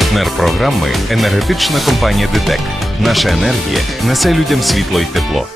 Партнер програми енергетична компанія ДТЕК. Наша енергія несе людям світло й тепло.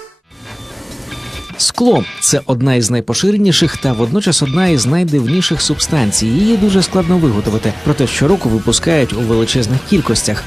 Скло це одна із найпоширеніших та водночас одна із найдивніших субстанцій. Її дуже складно виготовити, проте щороку випускають у величезних кількостях.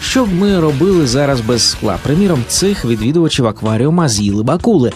Що б ми робили зараз без скла? Приміром, цих відвідувачів акваріума з'їли бакули.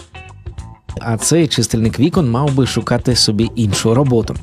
А цей чистильник вікон мав би шукати собі іншу роботу.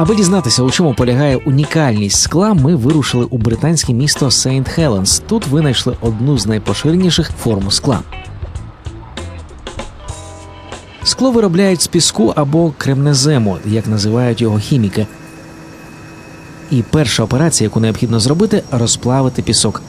Аби дізнатися, у чому полягає унікальність скла, ми вирушили у британське місто Сейнт Хеленс. Тут винайшли одну з найпоширеніших форм скла. Скло виробляють з піску або кремнезему, як називають його хіміки. І перша операція, яку необхідно зробити, розплавити пісок.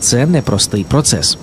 Це непростий процес.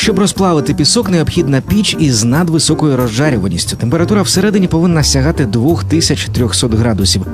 Щоб розплавити пісок, необхідна піч із надвисокою розжарюваністю. Температура всередині повинна сягати 2300 градусів.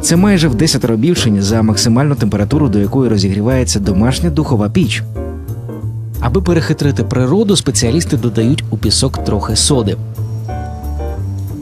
Це майже в 10 більше за максимальну температуру, до якої розігрівається домашня духова піч. Аби перехитрити природу, спеціалісти додають у пісок трохи соди.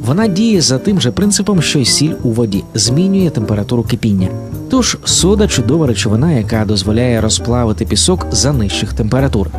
Вона діє за тим же принципом, що й сіль у воді, змінює температуру кипіння. Тож сода чудова речовина, яка дозволяє розплавити пісок за нижчих температур.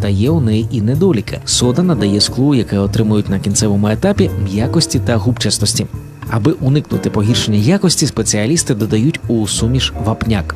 Та є у неї і недоліки. Сода надає склу, яке отримують на кінцевому етапі м'якості та губчастості. Аби уникнути погіршення якості, спеціалісти додають у суміш вапняк.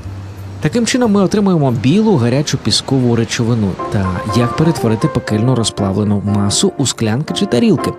Таким чином ми отримуємо білу гарячу піскову речовину та як перетворити пекельну розплавлену масу у склянки чи тарілки.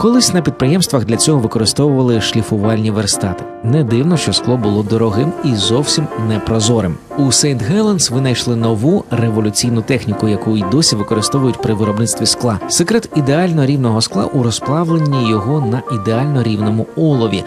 Колись на підприємствах для цього використовували шліфувальні верстати. Не дивно, що скло було дорогим і зовсім непрозорим. У Сейнт Геленс винайшли нову революційну техніку, яку й досі використовують при виробництві скла. Секрет ідеально рівного скла у розплавленні його на ідеально рівному олові.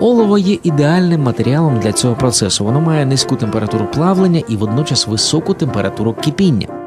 Олово є ідеальним матеріалом для цього процесу. Воно має низьку температуру плавлення і водночас високу температуру кипіння.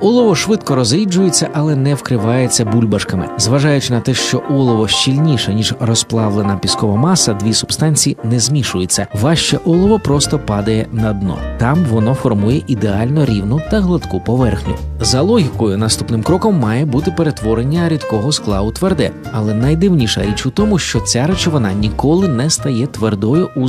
Олово швидко розріджується, але не вкривається бульбашками. Зважаючи на те, що олово щільніше ніж розплавлена піскова маса, дві субстанції не змішуються. Важче олово просто падає на дно. Там воно формує ідеально рівну та гладку поверхню. За логікою, наступним кроком має бути перетворення рідкого скла у тверде, але найдивніша річ у тому, що ця речовина ніколи не стає твердою у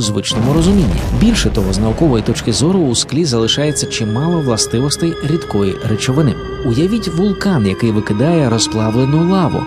звичному розумінні. Більше того, з наукової точки зору у склі залишається чимало властивостей рідкої речовини. Уявіть вулкан, який викидає розплавлену лаву.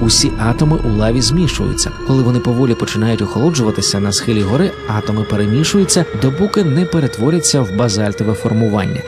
Усі атоми у лаві змішуються. Коли вони поволі починають охолоджуватися на схилі гори, атоми перемішуються, допоки не перетворяться в базальтове формування.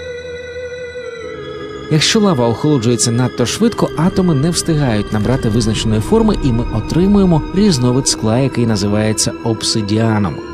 Якщо лава охолоджується надто швидко, атоми не встигають набрати визначеної форми, і ми отримуємо різновид скла, який називається обсидіаном.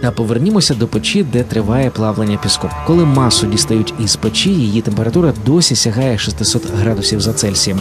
Та повернімося до печі, де триває плавлення піску. Коли масу дістають із печі, її температура досі сягає 600 градусів за Цельсієм.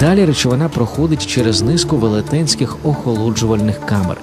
Далі речовина проходить через низку велетенських охолоджувальних камер.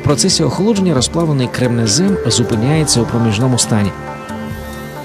В процесі охолодження розплавлений кремнезем зупиняється у проміжному стані.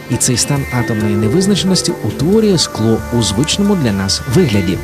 І цей стан атомної невизначеності утворює скло у звичному для нас вигляді.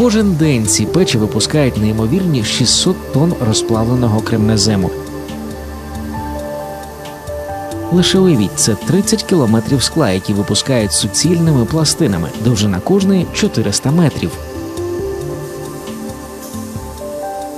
Кожен день ці печі випускають неймовірні 600 тонн розплавленого кремнезему. Лише уявіть, це 30 кілометрів скла, які випускають суцільними пластинами, довжина кожної 400 метрів.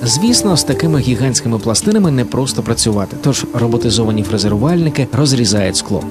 Звісно, з такими гігантськими пластинами не просто працювати, тож роботизовані фрезерувальники розрізають скло.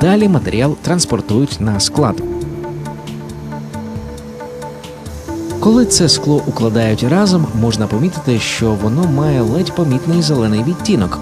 Далі матеріал транспортують на склад. Коли це скло укладають разом, можна помітити, що воно має ледь помітний зелений відтінок.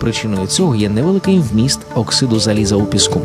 Причиною цього є невеликий вміст оксиду заліза у піску.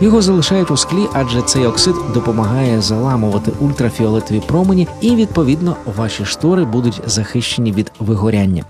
Його залишають у склі, адже цей оксид допомагає заламувати ультрафіолетові промені, і відповідно ваші штори будуть захищені від вигоряння.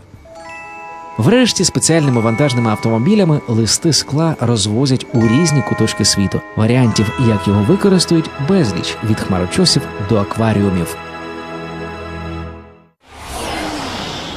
Врешті спеціальними вантажними автомобілями листи скла розвозять у різні куточки світу. Варіантів, як його використають, безліч від хмарочосів до акваріумів.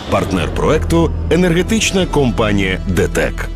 Партнер проекту енергетична компанія ДТЕК.